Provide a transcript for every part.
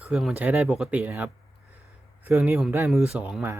เครื่องมันใช้ได้ปกตินะครับ เครื่องนี้ผมได้มือสองมา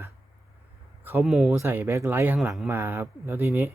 เขาโมใส่แบ็คไลท์ข้างหลังมาครับ แล้วทีนี้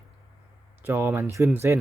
จอมันขึ้นเส้น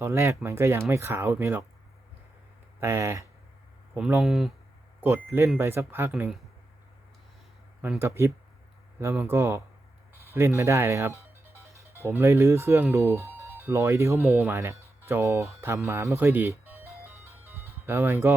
ตอนแรกมันก็ยังไม่ขาวแบบนี้หรอก แต่ผมลองกดเล่นไปสักพักหนึ่ง มันกระพริบ แล้วมันก็เล่นไม่ได้เลยครับ ผมเลยลื้อเครื่องดูรอยที่เขาโมมาเนี่ย จอทำมาไม่ค่อยดี แล้วมันก็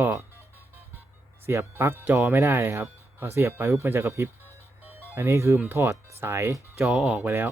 สียบปลั๊กจอไม่ได้เลยครับพอเสียบไปปุ๊บมันจะกระพริบ อันนี้คือผมถอดสายจอออกไปแล้ว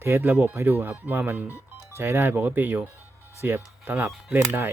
เทสระบบให้ดูครับว่ามันใช้ได้ปกติอยู่ เสียบตลับเล่นได้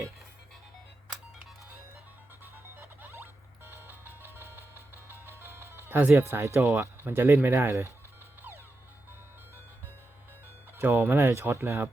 ถ้าเสียบสายจออะมันจะเล่นไม่ได้เลย จอมันน่าจะช็อตเลยครับ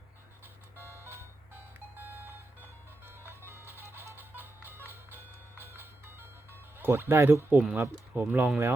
กดได้ทุกปุ่มครับ ผมลองแล้ว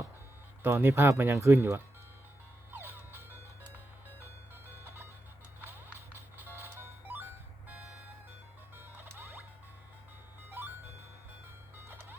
ตอนที่ภาพมันยังขึ้นอยู่อะ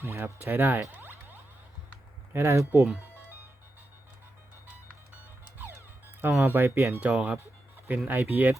นี่ครับ ใช้ได้ ใช้ได้ทุกปุ่ม ต้องเอาไปเปลี่ยนจอครับ เป็น IPS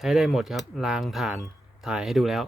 ใช้ได้หมดครับรางฐานถ่ายให้ดูแล้ว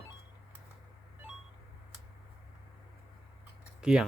เกลี่ยง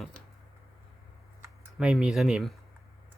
ไม่มีสนิม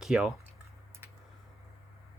เขียว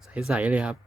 ใส ๆ เลยครับ